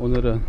오늘은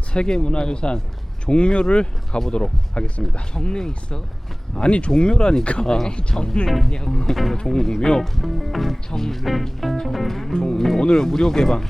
세계문화유산 종묘를 가보도록 하겠습니다. 정릉 있어? 아니 종묘라니까. 네, 정릉 있냐고 종묘. 정릉 종묘. 오늘 무료 개방.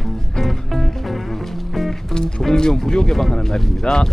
음, 종묘 무료 개방하는 날입니다.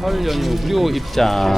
설 연휴 무료 입장.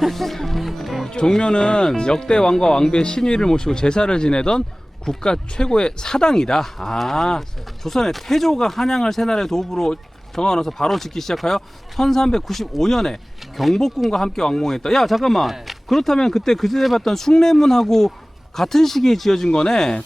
종묘는 역대 왕과 왕비의 신위를 모시고 제사를 지내던 국가 최고의 사당이다. 아, 조선의 태조가 한양을 새날의 도읍으로 정하면서 바로 짓기 시작하여 1395년에 경복궁과 함께 왕몽했다. 야, 잠깐만. 네. 그렇다면 그때 그 시대에 봤던 숭례문하고 같은 시기에 지어진 거네.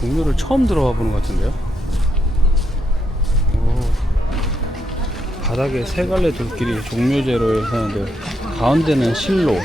종묘를 처음 들어와 보는 것 같은데요. 오. 바닥에 세 갈래 돌길이 종묘제로 해서 하는데 가운데는 실로,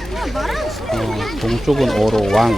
어, 동쪽은 어로 왕,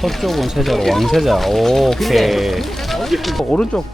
서쪽은 세자로 왕세자. 오케이. 어, 오른쪽.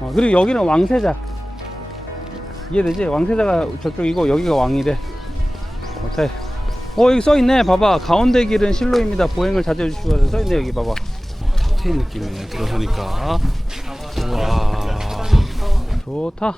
어, 그리고 여기는 왕세자. 이해되지? 왕세자가 저쪽이고 여기가 왕이래. 어때? 어 여기 써있네. 봐봐. 가운데 길은 실로입니다. 보행을 자제해 주시고 써있네 여기 봐봐. 탁 트인 느낌이네. 들어서니까. 우와. 좋다.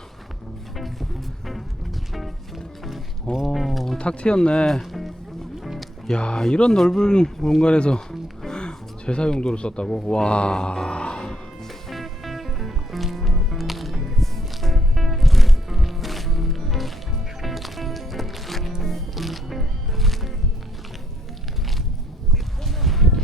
어, 탁 트였네. 야, 이런 넓은 공간에서 제사 용도로 썼다고? 와.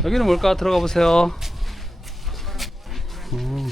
여기는 뭘까? 들어가 보세요. 음,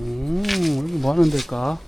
음, 여기 뭐 하는 데일까?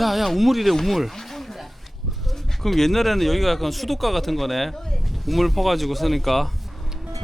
야, 야, 우물이래, 우물. 그럼 옛날에는 여기가 약간 수도가 같은 거네. 우물 퍼가지고 쓰니까.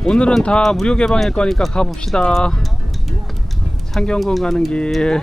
오늘은 다 무료 개방일 거니까 가봅시다. 창경궁 가는 길.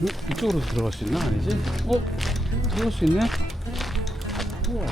어? 이쪽으로 들어갈 수 있나? 아니지? 어? 들어갈 수 있네? 우와.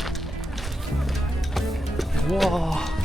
우와.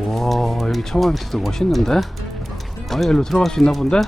와, 여기 처마 밑에도 멋있는데? 아, 일로 들어갈 수 있나 본데?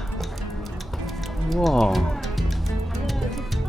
우와.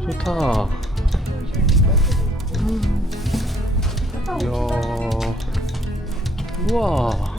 좋다. 이야. 우와.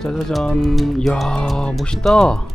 짜자잔. 이야, 멋있다.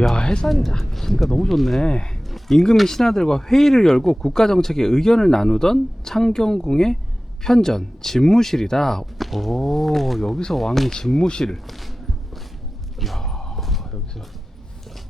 야 해산이 작으니까 너무 좋네 임금이 신하들과 회의를 열고 국가정책에 의견을 나누던 창경궁의 편전 집무실이다 오 여기서 왕이 집무실을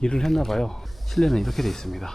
일을 했나봐요 실내는 이렇게 돼 있습니다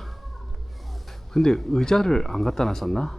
근데 의자를 안 갖다 놨었나?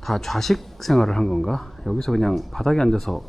다 좌식 생활을 한 건가? 여기서 그냥 바닥에 앉아서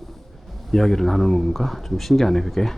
이야기를 나누는 건가? 좀 신기하네 그게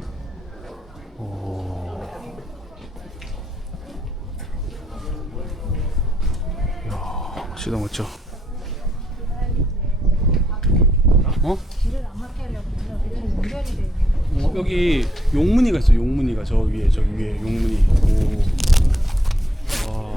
오. 멋지다 멋져 어? 어? 여기 용문이가 있어 용문이가 저 위에 저 위에 용문이 오와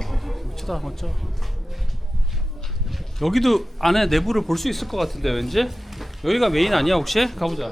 멋지다 멋져 여기도 안에 내부를 볼 수 있을 것 같은데 왠지 여기가 메인 아니야 혹시? 가보자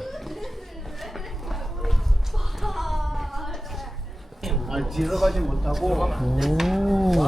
아, 들어가지 못하고 오.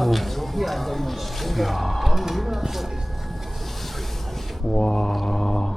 와.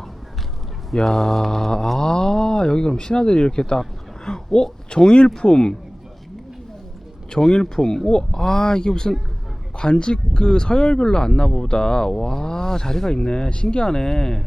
야, 아, 여기 그럼 신하들이 이렇게 딱, 어? 정일품. 정일품. 오, 아, 이게 무슨 관직 그 서열별로 안나 보다. 와, 자리가 있네. 신기하네.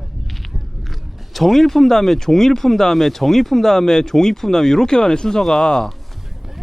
정일품 다음에 종일품 다음에 정일품 다음에 종이품 다음에 이렇게 가네, 순서가.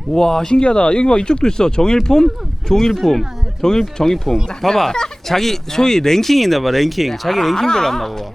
와 신기하다 여기 봐 이쪽도 있어 정일품 종일품 정일 정일품 봐봐 자기 소위 랭킹이 있나 봐 랭킹 자기 랭킹별로 안나 봐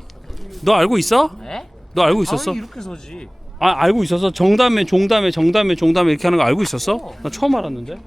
너 알고 있어? 네? 너 알고 있었어? 아, 이렇게 서지. 아 알고 있었어? 정다음에 종다음에 정다음에 종다음에 이렇게 하는 거 알고 있었어? 나 처음 알았는데.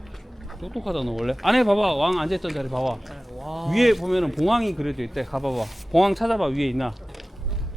똑똑하다 너 원래. 안에 봐봐. 왕 앉아있던 자리 봐봐. 와. 위에 보면은 봉황이 그려져 있대. 가봐봐. 봉황 찾아봐 위에 있나.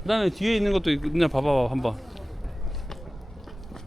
그 다음에 뒤에 있는 것도 있냐 봐봐 한번.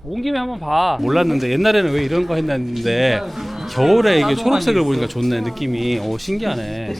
온 김에 한번 봐. 몰랐는데 옛날에는 왜 이런 거 했는데 겨울에 이게 초록색을 보니까 좋네 느낌이. 오 신기하네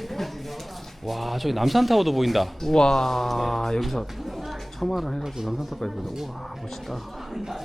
와 저기 남산타워도 보인다 우와 여기서 참화를 해가지고 남산타워까지 보인다 우와 멋있다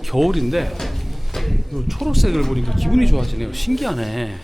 겨울인데 이 초록색을 보니까 기분이 좋아지네요 신기하네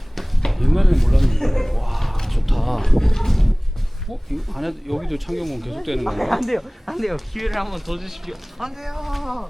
옛날에는 몰랐는데 와 좋다. 어? 이 안에 여기도 창경공 계속 되는 건가? 안 돼요 안 돼요 기회를 한번 더 주십시오 안 돼요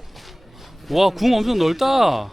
와, 궁 엄청 넓다.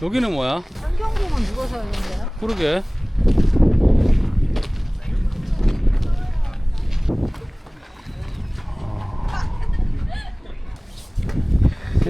여기는 뭐야? 환경공은 누가 사는데요? 그러게.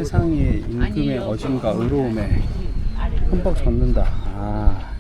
세상의 임금의 어짐과 의로움에 흠뻑 젖는다. 아.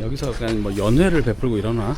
여기서 그냥 뭐 연회를 베풀고 이러나?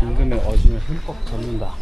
임금의 어짐에 흠뻑 젖는다.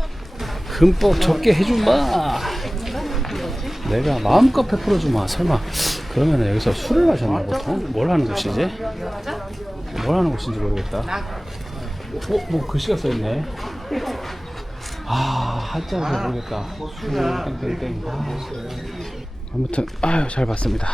흠뻑 젖게 해주마. 내가 마음껏 베풀어주마. 설마 그러면 여기서 술을 마셨나 보다. 뭘 하는 곳이지? 뭘 하는 곳인지 모르겠다. 어, 뭐 글씨가 써있네. 아, 한자를 모르겠다. 술 땡땡땡. 아. 아무튼 아유 잘 봤습니다.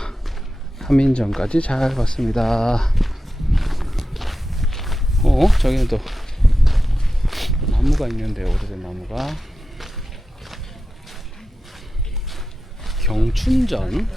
함인전까지 잘 봤습니다. 어, 저기는 또 나무가 있는데 오래된 나무가 경춘전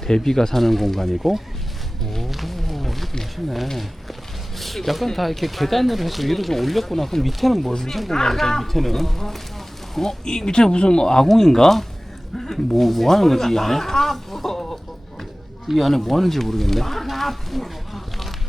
대비가 사는 공간이고 오 이렇게 멋있네 약간 다 이렇게 계단으로 해서 위로 좀 올렸구나 그럼 밑에는 뭐 무슨 공간이죠 밑에는 어? 이 밑에 무슨 뭐 아궁인가? 뭐, 뭐 하는 거지 이 안에? 이 안에 뭐 하는지 모르겠네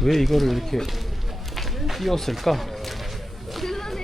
왜 이거를 이렇게 띄웠을까?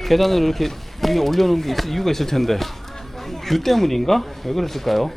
계단을 이렇게 위에 올려놓은 게 있, 이유가 있을 텐데 뷰 때문인가? 왜 그랬을까요?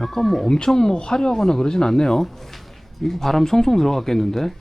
약간 뭐 엄청 뭐 화려하거나 그러진 않네요. 이거 바람 송송 들어갔겠는데?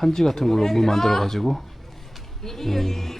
한지 같은 걸로 물 만들어가지고. 음.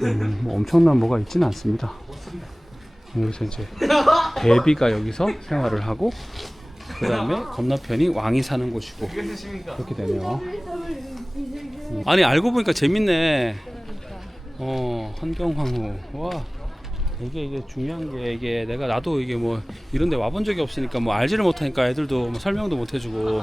음, 뭐 엄청난 뭐가 있지는 않습니다. 여기서 이제 대비가 여기서 생활을 하고 그 다음에 건너편이 왕이 사는 곳이고 그렇게 되네요. 음. 아니 알고 보니까 재밌네. 어 환경황후 와 이게 이게 중요한 게 이게 내가 나도 이게 뭐 이런데 와본 적이 없으니까 뭐 알지를 못하니까 애들도 뭐 설명도 못 해주고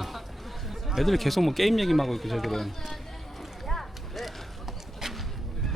애들이 계속 뭐 게임 얘기만 하고 있고 쟤들은.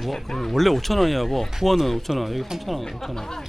뭐 그럼 원래 5천 원이야 뭐 후원은 5천 원 여기 3천 원 5천 원.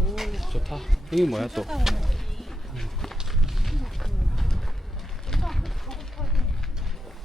오, 좋다. 여기 뭐야 또?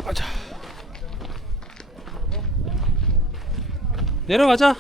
가자. 내려가자.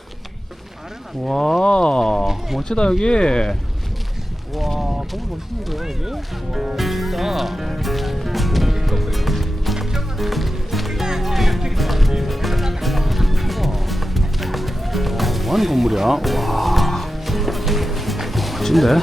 와 멋지다 여기 와 너무 멋있는데요 여기 와 멋있다 하는 건물이야 와 멋진데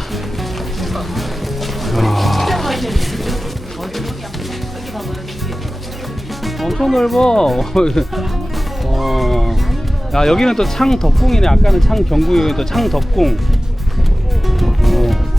엄청 넓어. 어. 야, 여기는 또 창덕궁이네. 아까는 여기 또 창덕궁. 어.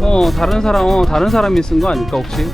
어, 다른 사람, 어, 다른 사람이 쓴 거 아닐까, 혹시?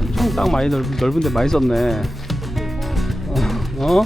엄청 땅 많이 넓, 넓은데 많이 썼네. 어? 어?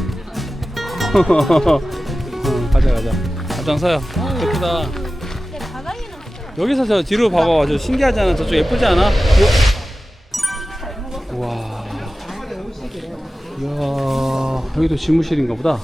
어, 가자, 가자. 앞장서요. 어, 예쁘다. 여기서 저 뒤로 봐봐. 저 신기하지 않아? 저쪽 예쁘지 않아? 요- 와. 이야, 여기도 지무실인가 보다.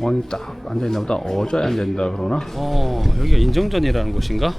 왕이 딱 앉아있나 보다. 어저에 앉아있나 그러나? 어, 여기가 인정전이라는 곳인가?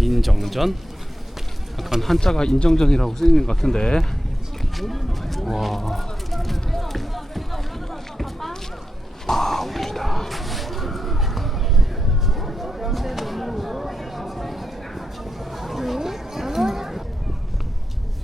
인정전? 약간 한자가 인정전이라고 쓰이는 것 같은데. 와. 아, 멋지다.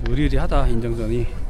의리의리하다, 인정전이.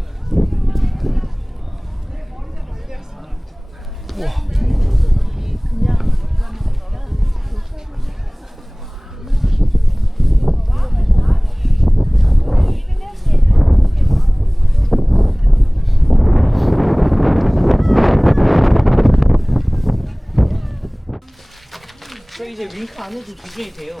윙크 안 해도 조준이 돼요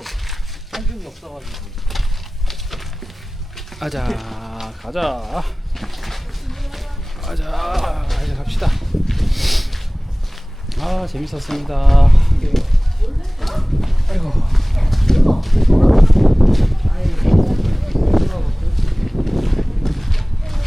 한쪽이 없어가지고 가자, 가자. 가자, 이제 갑시다. 아, 재밌었습니다. 아이고.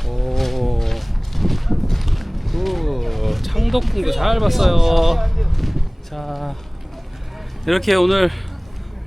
오. 굿. 창덕궁도 잘 봤어요. 자, 이렇게 오늘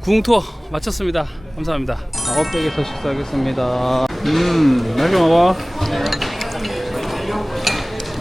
궁 투어 마쳤습니다. 감사합니다. 아웃백에서 식사하겠습니다. 음, 맛좀 먹어.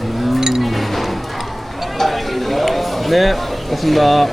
음. 네, 고맙습니다.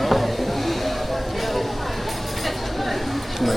네.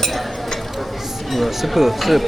뭐야, 스프, 스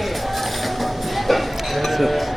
스.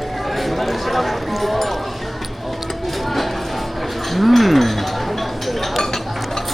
음.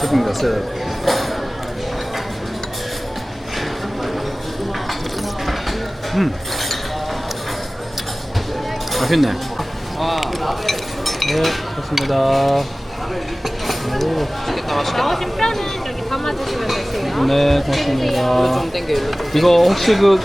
스 음. 맛있네. 네, 좋습니다. 나오신 뼈는 여기 담아주시면 되세요. 네, 고맙습니다. 좀 땡겨 일로 좀 이거 혹시 그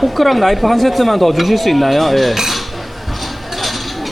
포크랑 나이프 한 세트만 더 주실 수 있나요? 예.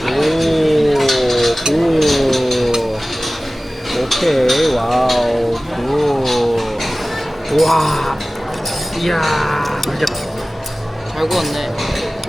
오, 굿. 오케이, 와우, 굿. 와, 이야, 맛있겠다. 잘 구웠네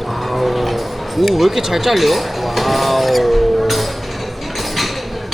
와우, 오 왜 이렇게 잘 잘려? 와우,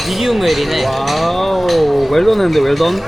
미디움 웰이네 와우, 웰던 했는데 웰던?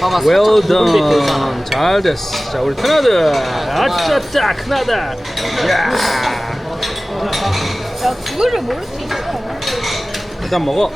봐봐 done. 잘 됐어. 자, 우리 큰아들. 아짜짜, 큰아들. 야 야, 그거를 모를 수 있어. 일단 먹어.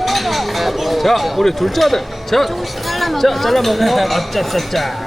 자, 우리 둘째 아들. 자, 조금씩 잘라 먹어. 자, 잘라 먹어. 아짜짜짜.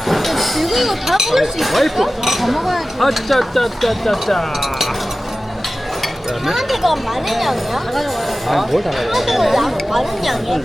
들고 이거 다 먹을 수 있어? 와이프. 다 먹어야지. 아짜짜짜짜짜. 하나도 이건 많은 양이야? 아, 뭘다 가져? 하나도 양 많은 양이야? 그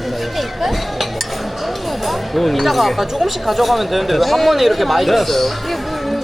스테이크? 이따가 아까 조금씩 가져가면 되는데 왜 한 번에 이렇게 많이 네. 줬어요? 이게 뭐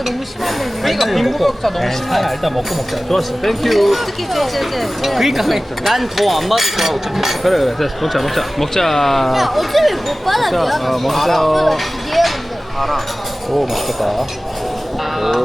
빈부격차 너무 심한데. 그러니까 빈부격차 너무 심해 괜찮아. 일단 먹고 먹자. 좋았어. 땡큐. 특히 제, 제, 제. 제. 그러니까 난 더 안 맞을 거야 어차피 그래, 그래. 됐어. 먹자, 먹자. 야 먹자. 어차피 못 받아 자, 미안 어, 먹자. 근데 알아 오, 맛있겠다. 오.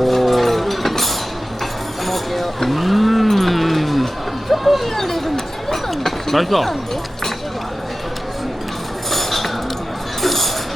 먹을게요 음. 초코비인데 좀 찐득한 맛있어.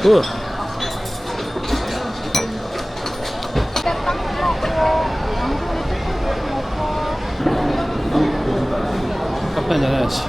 굿. 커피 한잔 해야지.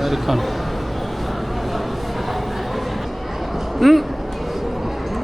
아메리카노. 응?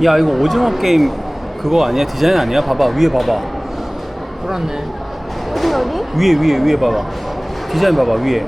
야, 이거 오징어 게임 그거 아니야? 디자인 아니야? 봐봐, 위에 봐봐. 그렇네 어디 어디? 위에, 위에, 위에 봐봐. 디자인 봐봐, 위에.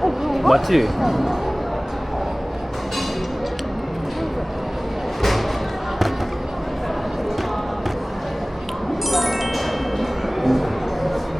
어 그런가? 맞지?